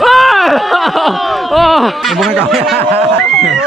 โอ้ยบุ้งก่อน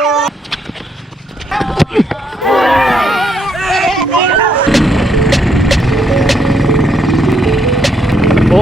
โอ้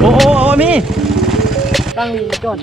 โอ้โอ้โอ้มีตั้งดีก่อน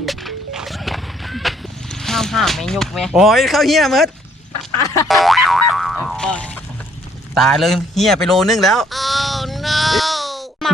ห้ามห้ามไม่ยุกไหมโอ้ยเข้าเฮียเมิดตายเลยเฮียไปโลนึงแล้ว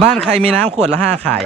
บ้านใครมีน้ำขวดละห้าขาย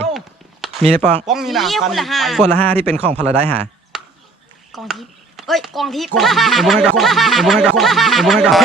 มีในปองป้องนี่นะนี่คนละห้า ขวดละห้าที่เป็นของพาราไดหากองทิพย์เอ้ยกองทิพย์ไอ้บุ้งก่อนไอ้บุ้งก่อนไอ้บุ้งก่อน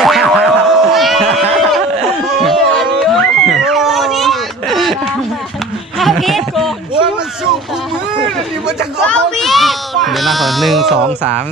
เอาพิษโอ้ยมันสู้คู่มือนี่มันจะก็เอาพิษเดี๋ยวนะขอหนึ่งสองสาม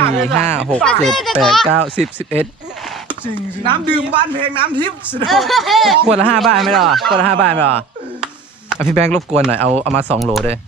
สี่ห้าหกเจ็ดแปดเก้าสิบสิบเอ็ด น้ำดื่มบ้านเพลงน้ำทิพย์สุดยอดขวดละห้าบาทไหมหรอขวดละห้าบาทไหมหรอเอาพี่แบงค์รบกวนหน่อย เอาเอามาสองโหลด้วย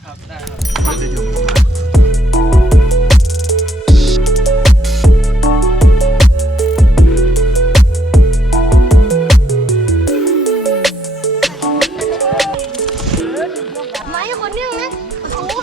มาให้คนนึงนะประตู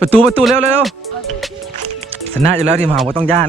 ประตูประตูเร็วเร็วเร็วชนะอยู่แล้วทีมหาวต้องย่าน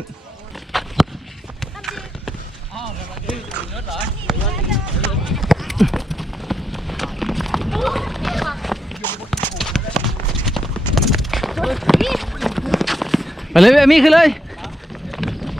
มาเลยเอมี่ขึ้นเลย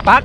ปัก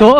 ตัว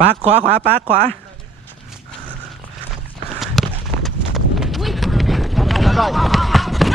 ปักขวาขวาปักขวา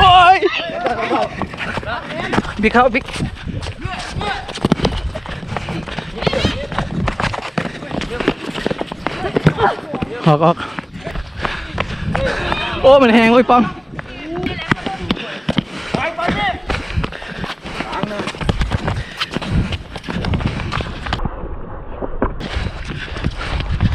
โอ้ย บิ๊กเข้าบิ๊กออกออกโอ้ มันแหงเว้ยปอง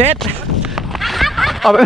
เซ็ตเอาไป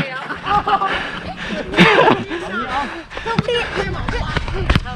ต้องตี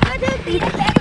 ก็ดื้อตีเล็กแล้ว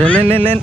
เล่นเล่นเล่นเล่น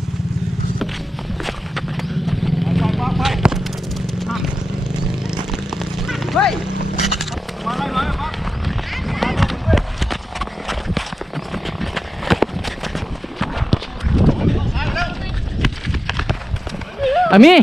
อามี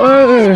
เออ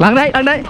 หลังได้หลัง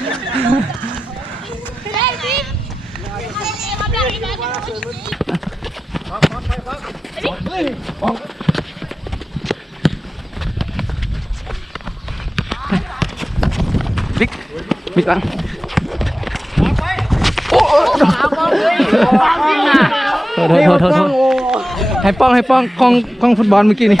ได้ได้พี่มาได้ได้ได้บิ๊กบิ๊กหลังโอ้โหโทษโทษโทษโทษให้ป้องให้ป้องกล้องกล้องฟุตบอลเมื่อกี้นี่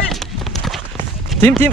จิ้มจิ้ม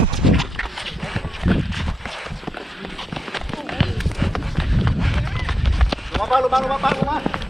ลงมาลงมาลงมาลงมา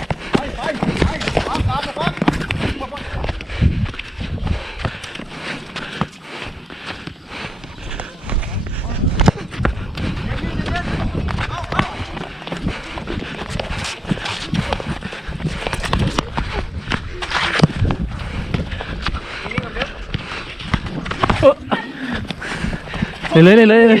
เลยเลยเลยเลย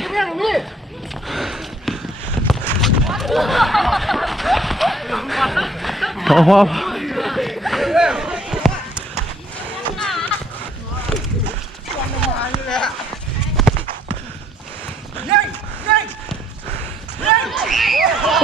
โอ้โห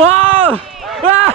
ว้าวว้าว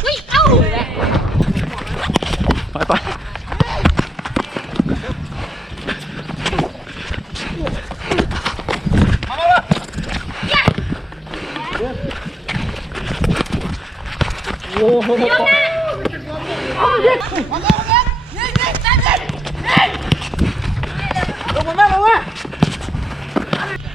เฮ้ยเอ้าไปไป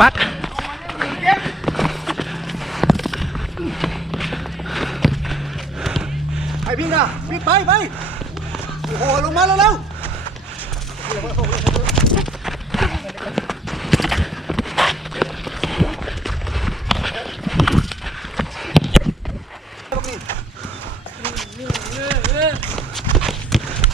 ปักไปพี่นะพี่ไปไปโอ้โหลงมาแล้วแล้ว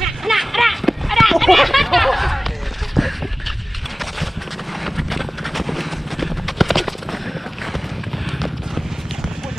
น่ะน่ะน่ะน่ะ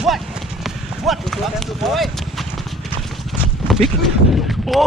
วัดวัดวัด โอ้ยบิ๊กโอ้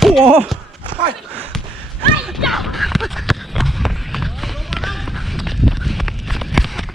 โอ้ ไป เฮ้ยจ้า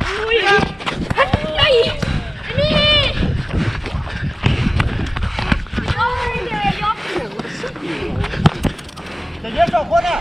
อุ้ยเฮ้ยอันนี้โอ้ยเดี๋ยวยก จะเยอะสองคนอะ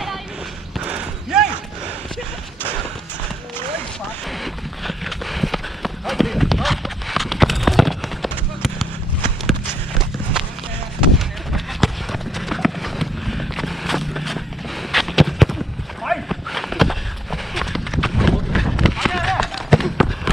เย้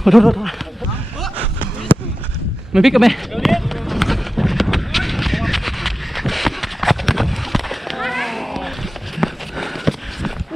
ขอโทษโทษโทษมันบิ๊กกับแม่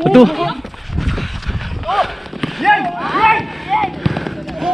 ประตูเย้เย้โอ้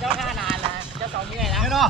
เจ้าท่านานแล้วเจ้าสองเมื่อยแล้วเนาะ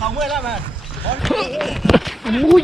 สองเมื่อยแล้วมันอุ้ย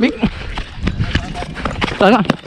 บิ๊กต่อยก่อน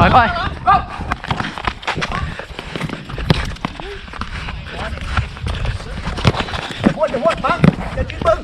ไปไปจะพูดจะพูดบังจะจิ้มบึ้ง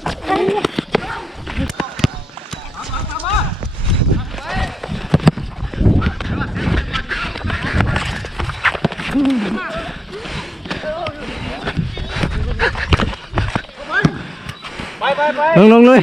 ลงลงเลย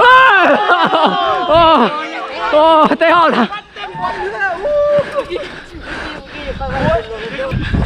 ว้าว โอ้โอ้เตะออกนะ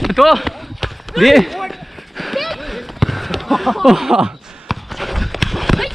ประตูดี เฮ้ย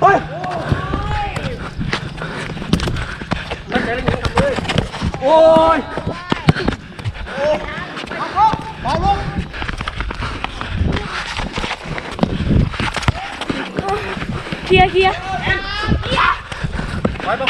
เฮ้ย โอ้ย เคลียร์เคลียร์ไปม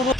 าค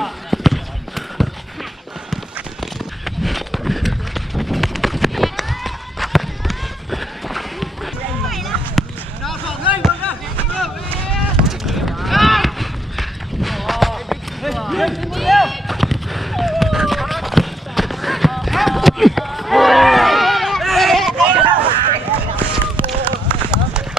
น